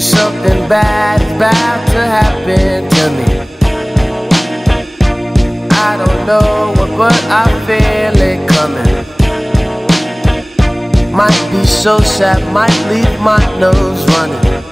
Something bad about to happen to me. I don't know what, but I feel it coming. Might be so sad, might leave my nose running.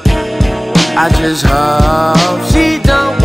I just hope she don't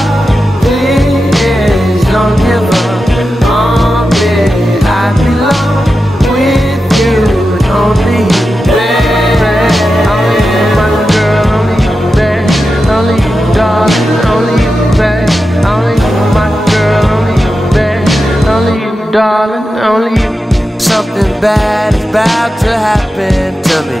darling, only you. Something bad is about to happen to me.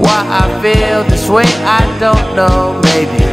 Why I feel this way, I don't know, maybe.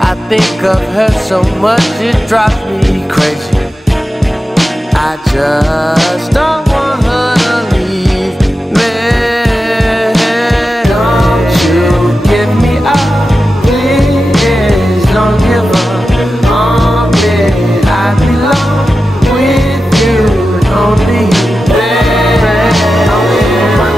I think of her so much, it drives me crazy. I just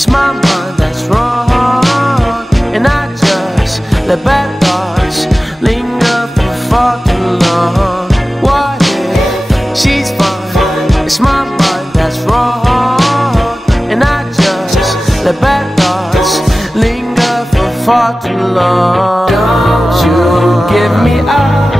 It's my mind that's wrong, and I just let bad thoughts linger for far too long. What if she's fine? It's my mind that's wrong, and I just let bad thoughts linger for far too long. Don't you give me up,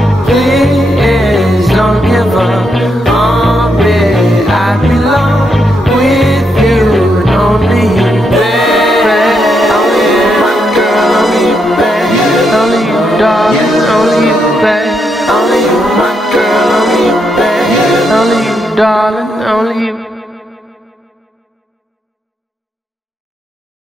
Only you,